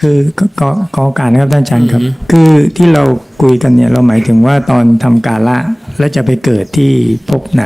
คือก็ก็ขอโอกาสนะครับท่านอาจารย์ครับ คือที่เราคุยกันเนี่ยเราหมายถึงว่าตอนทำกาละแล้วจะไปเกิดที่ภพไหน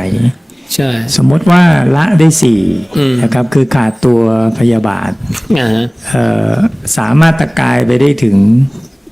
ใช่สมมติว่าละได้สี่อืมนะครับ คือขาดตัวพยาบาทอ่าฮะเอ่อสามารถตะกายไปได้ถึง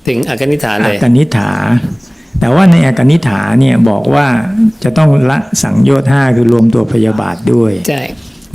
ถึงอากนิฐานอาเลยกนิฐา แต่ว่าในอากนิฐาเนี่ยบอกว่าจะต้องละสังโยชน์ห้าคือรวมตัวพยาบาทด้วย ใช่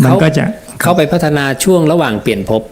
มันเขาก็จะเขาไปพัฒนาช่วงระหว่างเปลี่ยนภพ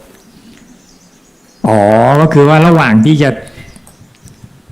อ๋อ ก็คือว่าระหว่างที่จะ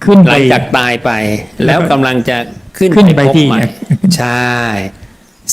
ขึ้นหไป ลังจากตายไป แล้วกำลังจะขึ้นขึ้นไปภพที่ใหม่ใช่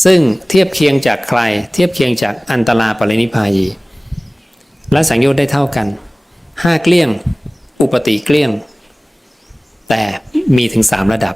ซึ่งเทียบเคียงจากใคร เทียบเคียงจากอันตราปรินิพพายีและสังโยชน์ได้เท่ากันห้าเกลี้ยง อุปติเกลี้ยง แต่มีถึงสามระดับ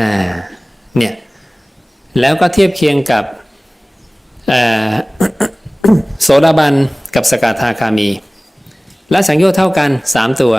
นะเนี่ยแล้วก็เทียบเคียงกับเอ่อ โสดาบันกับสกทาคามี และสังโยชน์เท่ากันสามตัว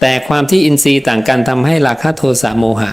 แต่ความที่อินทรีย์ต่างกันทำให้ราคะโทสะโมหะ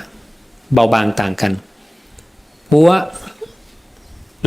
เบาบางต่างกันหัว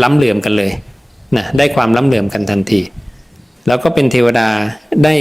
ล้ำเหลื่อมกันเลยนะได้ความล้ำเหลื่อมกันทันที แล้วก็เป็นเทวดาได้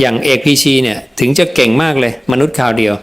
อย่างเอกพีชีเนี่ยถึงจะเก่งมากเลยมนุษย์คราวเดียว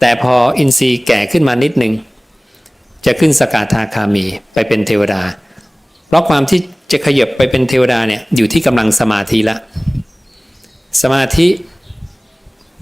แต่พออินทรีย์แก่ขึ้นมานิดหนึ่งจะขึ้นสกาธาคามีไปเป็นเทวดา เพราะความที่จะขยับไปเป็นเทวดาเนี่ยอยู่ที่กำลังสมาธิละ สมาธิ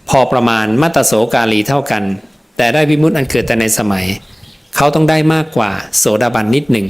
พอประมาณมัตตโสกาลีเท่ากัน แต่ได้วิมุตติอันเกิดแต่ในสมัย เขาต้องได้มากกว่าโสดาบันนิดหนึ่ง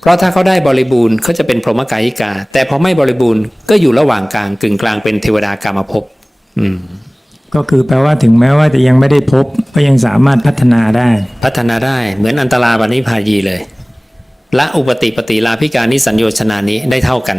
เพราะถ้าเขาได้บริบูรณ์เขาจะเป็นพรหมกายิกา แต่พอไม่บริบูรณ์ก็อยู่ระหว่างกลางกึ่งกลางเป็นเทวดากามภพอืมก็คือแปลว่าถึงแม้ว่าจะยังไม่ได้พบก็ยังสามารถพัฒนาได้ พัฒนาได้เหมือนอันตราบันิพพายีเลย ละอุปติปฏิลาภิการนิสัญโยชนานี้ได้เท่ากัน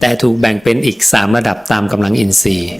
แต่ถูกแบ่งเป็นอีกสามระดับตามกำลังอินทรีย์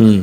อืม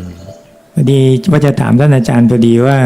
พอดีว่าจะถามท่านอาจารย์พอดีว่า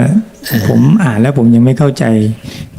ผมอ่านแล้วผมยังไม่เข้าใจ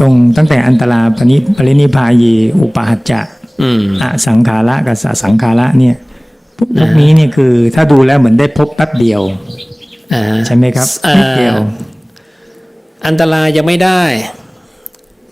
ตรงตั้งแต่อันตราปณิปรินิพพายีอุปหัจจะอืมอสังขาระกับสสังขาระเนี่ยพวกพวกนี้เนี่ยคือถ้าดูแล้วเหมือนได้พบแป๊บเดียวอ่าใช่ไหมครับอ่านิดเดียว อันตรายยังไม่ได้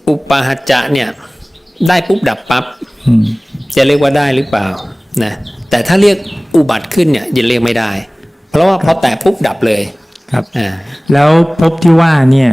อุปาหัจจะเนี่ย ได้ปุ๊บดับปั๊บอืมจะเรียกว่าได้หรือเปล่า นะแต่ถ้าเรียกอุบัติขึ้นเนี่ยยังเรียกไม่ได้ เพราะว่าพอแตะปุ๊บดับเลยครับอ่าแล้วพบที่ว่าเนี่ย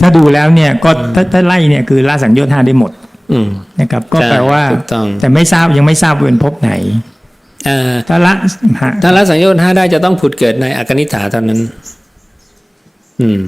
ถ้าดูแล้วเนี่ยก็ถ้าถ้าไล่เนี่ยคือละสังโยชน์ห้าได้หมดอืมนะครับ ก็ใช่แปลว่าถูกต้องแต่ไม่ทราบยังไม่ทราบว่าเป็นพบไหนอ่าถ้าละฮะถ้าละสังโยชน์ห้าได้จะต้องผุดเกิดในอากนิฐาเท่านั้น อืม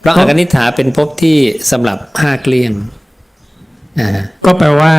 เพราะอากนิฐาเป็นภพที่สำหรับห้าเกลี้ยงอ่า ก็แปลว่า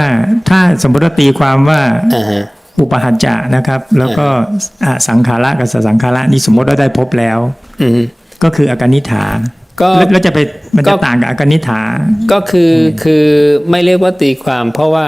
ถ้าสมมติว่าตีความว่าอ่าฮะอุปหัจจะนะครับ แล้วก็อสังขาระกับสสังขาระนี่สมมติว่าได้พบแล้วอืมก็คืออากนิฐาก็แล้วแล้วจะไปมันก็จะต่างกับอากนิฐาก็คืออคือไม่เรียกว่าตีความ เพราะว่า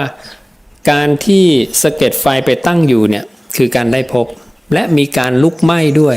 การที่สะเก็ดไฟไปตั้งอยู่เนี่ย คือการได้พบ และมีการลุกไหม้ด้วย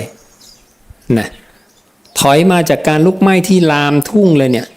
นะถอยมาจากการลุกไหม้ที่ลามทุ่งเลยเนี่ย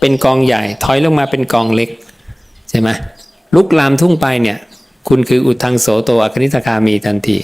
เป็นกองใหญ่ ถอยลงมาเป็นกองเล็ก ใช่ไหมลุกลามทุ่งไปเนี่ย คุณคืออุทังโสโตอคนิตคามีทันที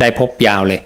ได้พบยาวเลย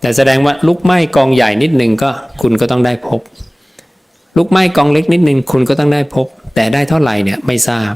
แต่แสดงว่าลุกไหม้กองใหญ่นิดนึงก็คุณก็ต้องได้พบ ลุกไหม้กองเล็กนิดนึงคุณก็ต้องได้พบ แต่ได้เท่าไหร่เนี่ยไม่ทราบ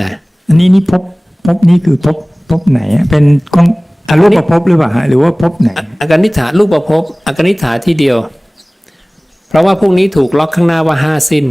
นะอันนี้นี่พบพบนี่คือพบพบไหนอะเป็นของอรูปภพหรือเปล่าฮะหรือว่าพบไหนอะอากนิฐารูปประพบอากนิฐาที่เดียว เพราะว่าพวกนี้ถูกล็อกข้างหน้าว่าห้าสิ้น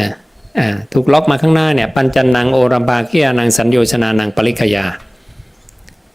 นะอ่า ถูกล็อกมาข้างหน้าเนี่ยปัญจันนังโอรัมปาเกียนังสัญโยชนานังปริคยา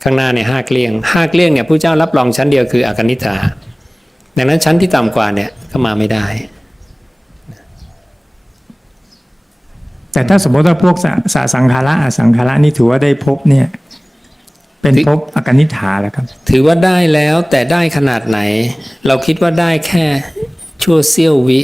ข้างหน้าเนี่ยห้าเกลี้ยงห้าเกลี้ยงเนี่ยผู้เจ้ารับรองชั้นเดียวคืออากนิฐาดังนั้นชั้นที่ต่ำกว่าเนี่ยก็มาไม่ได้ แต่ถ้าสมมติว่าพวกสสสังขาระอสังขาระนี่ถือว่าได้พบเนี่ยเป็นที่พบอากนิฐาแล้วครับ ถือว่าได้แล้วแต่ได้ขนาดไหน เราคิดว่าได้แค่ชั่วเสี้ยววิ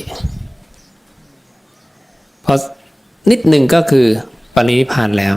พอนิดหนึ่งก็คือปรินิพานแล้ว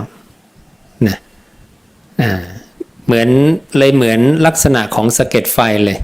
นะอ่าเหมือนเลยเหมือนลักษณะของสะเก็ดไฟเลย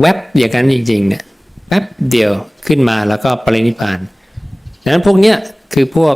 แวบอย่างนั้นจริงๆเนี่ยแป๊บเดียวขึ้นมาแล้วก็ปรินิพานดังนั้นพวกเนี้ยคือพวก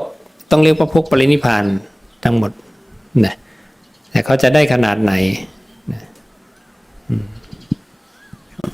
ต้องเรียกว่าพวกปรินิพานทั้งหมดนะแต่เขาจะได้ขนาดไหนขอ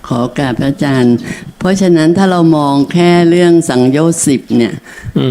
โอกราบพระอาจารย์ เพราะฉะนั้นถ้าเรามองแค่เรื่องสังโยชน์สิบเนี่ย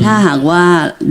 ถ้าหากว่า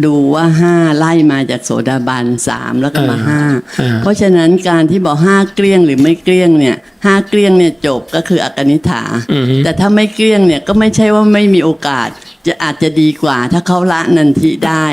ดูว่าห้าไล่มาจากโสดาบันสามแล้วก็มาอ่าห้าอ่าเพราะฉะนั้นการที่บอกห้าเกลี้ยงหรือไม่เกลี้ยงเนี่ยห้าเกลี้ยงเนี่ยจบก็คืออกนิฐาอือฮึแต่ถ้าไม่เกลี้ยงเนี่ยก็ไม่ใช่ว่าไม่มีโอกาส จะอาจจะดีกว่า ถ้าเขาละนันทิได้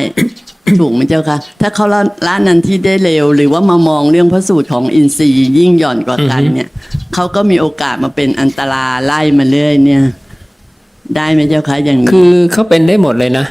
ถูกไหมเจ้าคะถ้าเขาละละนันทิได้เร็ว หรือว่ามามองเรื่องพระสูตรของอินทรีย์ยิ่งหย่อนกว่ากันเนี่ยเขาก็มีโอกาสมาเป็นอันตราไล่มาเรื่อยเนี่ย ได้ไหมเจ้าคะอย่างนี้คือเขาเป็นได้หมดเลยนะ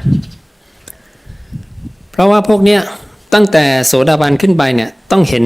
เพราะว่าพวกเนี้ยตั้งแต่โสดาบันขึ้นไปเนี่ย ต้องเห็น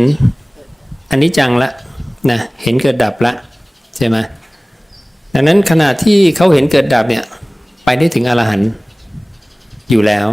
อันนี้จังละนะเห็นเกิดดับละใช่ไหมดังนั้นขณะที่เขาเห็นเกิดดับเนี่ย ไปได้ถึงอรหันต์อยู่แล้ว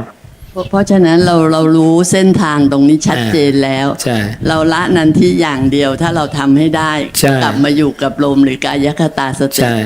เพราะเพราะฉะนั้นเราเรารู้เส้นทางตรงนี้ชัดเจนแล้ว ใช่ เราละนันที่อย่างเดียวถ้าเราทำให้ได้ ใช่ กลับมาอยู่กับลมหรือกายคตาสติ ใช่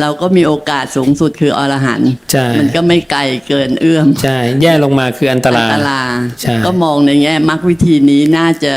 เราก็มีโอกาสสูงสุดคืออรหันต์ใช่ มันก็ไม่ไกลเกินเอื้อมใช่ แย่ลงมาคืออันตอัรายตรายใช่ ก็มองในแง่มรรควิธีนี้น่าจะ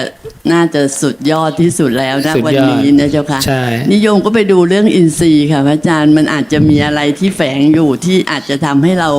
น่าจะสุดยอดที่สุดแล้วนะสุดวันยอดนี้นะเจ้าค่ะใช่ นิยมก็ไปดูเรื่องอินทรีย์ค่ะพระอาจารย์มันอาจจะมีอะไรที่แฝงอยู่ที่อาจจะทำให้เรา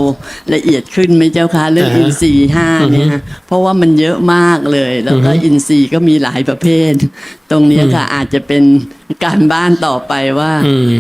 ละเอียดขึ้นไหมเจ้าค่ะเรื่องอ่าฮะอินทรีย์ห้าเนี่ยฮะเพราะว่ามันเยอะมากเลย แล้วก็อือฮึอินทรีย์ก็มีหลายประเภท ตรงเนี้ยค่ะอาจจะเป็นการบ้านต่อไปว่า อืม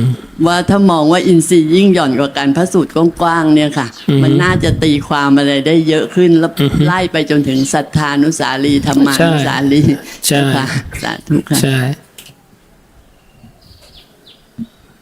ว่าถ้ามองว่าอินทรีย์ยิ่งหย่อนกว่าการพระสูตรกว้างๆเนี่ยค่ะอือฮึมันน่าจะตีความอะไรได้เยอะขึ้นแล้วอือฮึไล่ไปจนถึงศรัทธานุสารีธรรมานุสารีใช่ค่ะสาธุค่ะใช่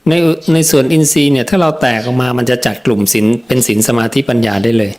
ในอุในส่วนอินทรีย์เนี่ย ถ้าเราแตกออกมามันจะจัดกลุ่มศีลเป็นศีลสมาธิปัญญาได้เลย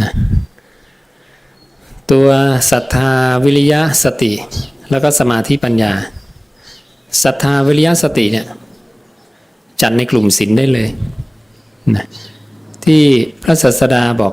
นะตัวศรัทธาวิริยะสติ แล้วก็สมาธิปัญญาศรัทธาวิริยะสติเนี่ย จัดในกลุ่มศีลได้เลยนะที่พระศาสดาบอก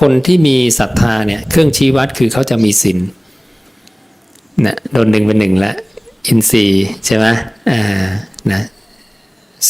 คนที่มีศรัทธาเนี่ย เครื่องชี้วัดคือเขาจะมีศีล นะโดนหนึ่งเป็นหนึ่งแล้วอินทรีย์ใช่ไหมอ่านะ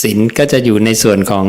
ศีลก็จะอยู่ในส่วนของ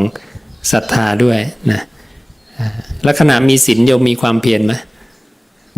ศรัทธาด้วยนะแล้วขณะมีศีลโยมมีความเพียรไหม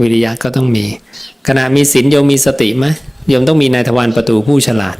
วิริยะก็ต้องมี ขณะมีศีลโยมมีสติไหมโยมต้องมีนายทวารประตูผู้ฉลาด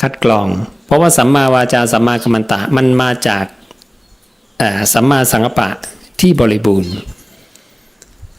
คัดกรอง เพราะว่าสัมมาวาจาสัมมากัมมันตะมันมาจากสัมมาสังกปปะที่บริบูรณ์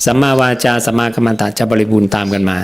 สัมมาวาจาสัมมากัมมันตะจะบริบูรณ์ตามกันมา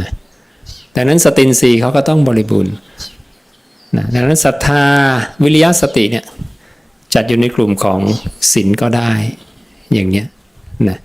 นะดังนั้นสตินรีเขาก็ต้องบริบูรณ์นะดังนั้นศรัทธาวิริยะสติเนี่ยจัดอยู่ในกลุ่มของศีลก็ได้อย่างเนี้ยนะ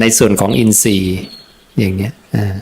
ในส่วนของอินทรีย์อย่างเนี้ยอ่า